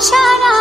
সারা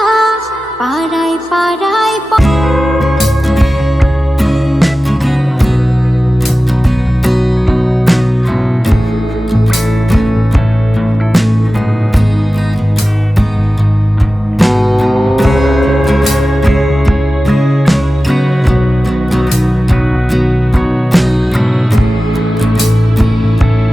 পাড়ায় পাড়ায়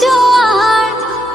জোয়ার।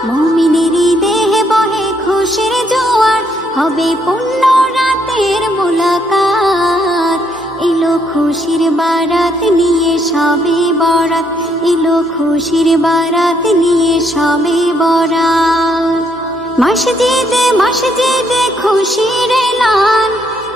মুমিনেরই দেহে বহে খুশির জোয়ার। হবে পূর্ণ রাতের মোলাকাত। এলো খুশির বারাত নিয়ে সবে বরাত। এলো খুশির বারাত নিয়ে সবে বরাত। মসজিদে মসজিদে, খুশির এলান।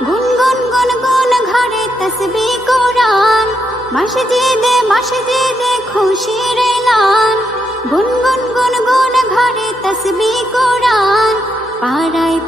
গুনগুন গুনগুন ঘরে তসবি কোরআন। মসজিদে মসজিদে, খুশির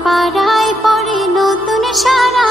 পাড়ায় পড়ে নতুন সারা,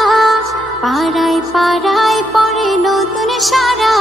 পাড়ায় পাড়ায় পড়ে নতুন সারা।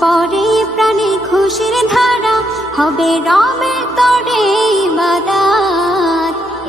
পড়ে প্রাণে খুশির ধারা, হবে তরে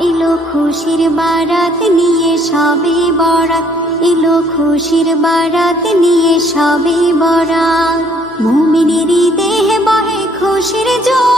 এলো খুশির বারাত নিয়ে সবে বরাত, এলো খুশির বারাত নিয়ে সবে বরাত। মুমিনেরই দেহে বহে খুশির জোয়ার।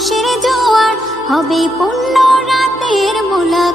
খুশির জোয়ার হবে পূর্ণ রাতের মোলা